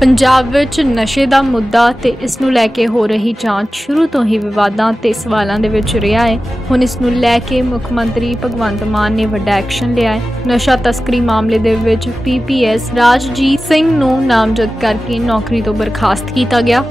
ਪੰਜਾਬ ਵਿੱਚ ਨਸ਼ੇ ਦਾ ਮੁੱਦਾ ਤੇ ਇਸ ਨੂੰ ਲੈ ਕੇ ਹੋ ਰਹੀ ਜਾਂਚ ਸ਼ੁਰੂ ਤੋਂ ਹੀ ਵਿਵਾਦਾਂ ਤੇ ਸਵਾਲਾਂ ਦੇ ਵਿੱਚ ਰਿਹਾ ਹੈ। ਹੁਣ ਇਸ ਨੂੰ ਲੈ ਕੇ ਮੁੱਖ ਮੰਤਰੀ ਭਗਵੰਤ ਮਾਨ ਨੇ ਵੱਡਾ ਐਕਸ਼ਨ ਲਿਆ ਹੈ। ਨਸ਼ਾ ਤਸਕਰੀ ਮਾਮਲੇ ਦੇ ਵਿੱਚ ਪੀਪੀਐਸ ਰਾਜਜੀਤ ਸਿੰਘ ਨੂੰ ਨਾਮਜ਼ਦ ਕਰਕੇ ਨੌਕਰੀ ਤੋਂ ਬਰਖਾਸਤ ਕੀਤਾ ਗਿਆ।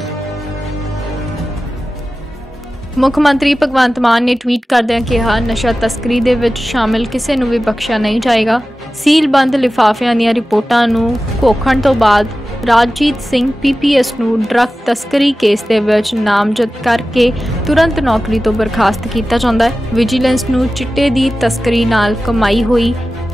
ਮੁੱਖ ਮੰਤਰੀ ਭਗਵੰਤ ਮਾਨ ਨੇ ਟਵੀਟ ਕਰਦਿਆਂ ਕਿਹਾ, ਨਸ਼ਾ ਤਸਕਰੀ ਦੇ ਵਿੱਚ ਸ਼ਾਮਿਲ ਕਿਸੇ ਨੂੰ ਵੀ ਬਖਸ਼ਿਆ ਨਹੀਂ ਜਾਏਗਾ। ਸੀਲਬੰਦ ਲਿਫਾਫਿਆਂ ਦੀਆਂ ਰਿਪੋਰਟਾਂ ਨੂੰ ਕੋਖਣ ਤੋਂ ਬਾਅਦ ਰਾਜਜੀਤ ਸਿੰਘ ਪੀਪੀਐਸ ਨੂੰ ਡਰੱਗ ਤਸਕਰੀ ਕੇਸ ਦੇ ਵਿੱਚ ਨਾਮਜ਼ਦ ਕਰਕੇ ਤੁਰੰਤ ਨੌਕਰੀ ਤੋਂ ਬਰਖਾਸਤ ਕੀਤਾ ਜਾਂਦਾ ਹੈ। ਵਿਜੀਲੈਂਸ ਨੂੰ ਚਿੱਟੇ ਦੀ ਤਸਕਰੀ ਨਾਲ ਕਮਾਈ ਹੋਈ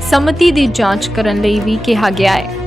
ਸੰਮਤੀ ਦੀ ਜਾਂਚ ਕਰਨ ਲਈ ਵੀ ਕਿਹਾ ਗਿਆ ਹੈ।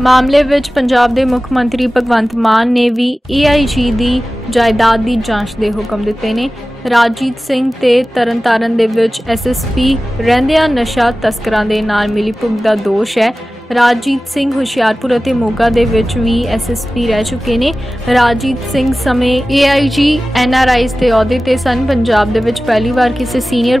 ਮਾਮਲੇ ਵਿੱਚ ਪੰਜਾਬ ਦੇ ਮੁੱਖ ਮੰਤਰੀ ਭਗਵੰਤ ਮਾਨ ਨੇ ਵੀ ਏਆਈਜੀ ਦੀ ਜਾਇਦਾਦ ਦੀ ਜਾਂਚ ਦੇ ਹੁਕਮ ਦਿੱਤੇ ਨੇ। ਰਾਜਜੀਤ ਸਿੰਘ ਤੇ ਤਰਨਤਾਰਨ ਦੇ ਵਿੱਚ ਐਸਐਸਪੀ ਰਹਿੰਦਿਆਂ ਨਸ਼ਾ ਤਸਕਰਾਂ ਦੇ ਨਾਲ ਮਿਲੀਭੁਗਤ ਦਾ ਦੋਸ਼ ਹੈ। ਰਾਜਜੀਤ ਸਿੰਘ ਹੁਸ਼ਿਆਰਪੁਰ ਅਤੇ ਮੋਗਾ ਦੇ ਵਿੱਚ ਵੀ ਐਸਐਸਪੀ ਰਹਿ ਚੁੱਕੇ ਨੇ। ਰਾਜਜੀਤ ਸਿੰਘ ਸਮੇਂ ਏਆਈਜੀ ਐਨਆਰਆਈਜ਼ ਦੇ ਅਹੁਦੇ ਤੇ ਸਨ। ਪੰਜਾਬ ਦੇ ਵਿੱਚ ਪਹਿਲੀ ਵਾਰ ਕਿਸੇ ਸੀਨੀਅਰ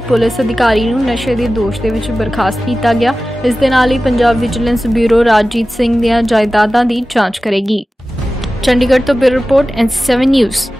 ਪੁਲਿਸ ਅਧਿਕਾਰੀ ਨੂੰ ਨਸ਼ੇ ਦੇ ਦੋਸ਼ ਦੇ ਵਿੱਚ ਬਰਖਾਸਤ ਕੀਤਾ ਗਿਆ। ਇਸ ਦੇ ਨਾਲ ਹੀ ਪੰਜਾਬ ਵਿਜੀਲੈਂਸ ਬਿਊਰੋ ਰਾਜਜੀਤ ਸਿੰਘ ਦੀਆਂ ਜਾਇਦਾਦਾਂ ਦੀ ਜਾਂਚ ਕਰੇਗੀ। ਚੰਡੀਗੜ੍ਹ ਤੋਂ ਬਿਊਰੋ ਰਿਪੋਰਟ ਐਨ7 ਨਿਊਜ਼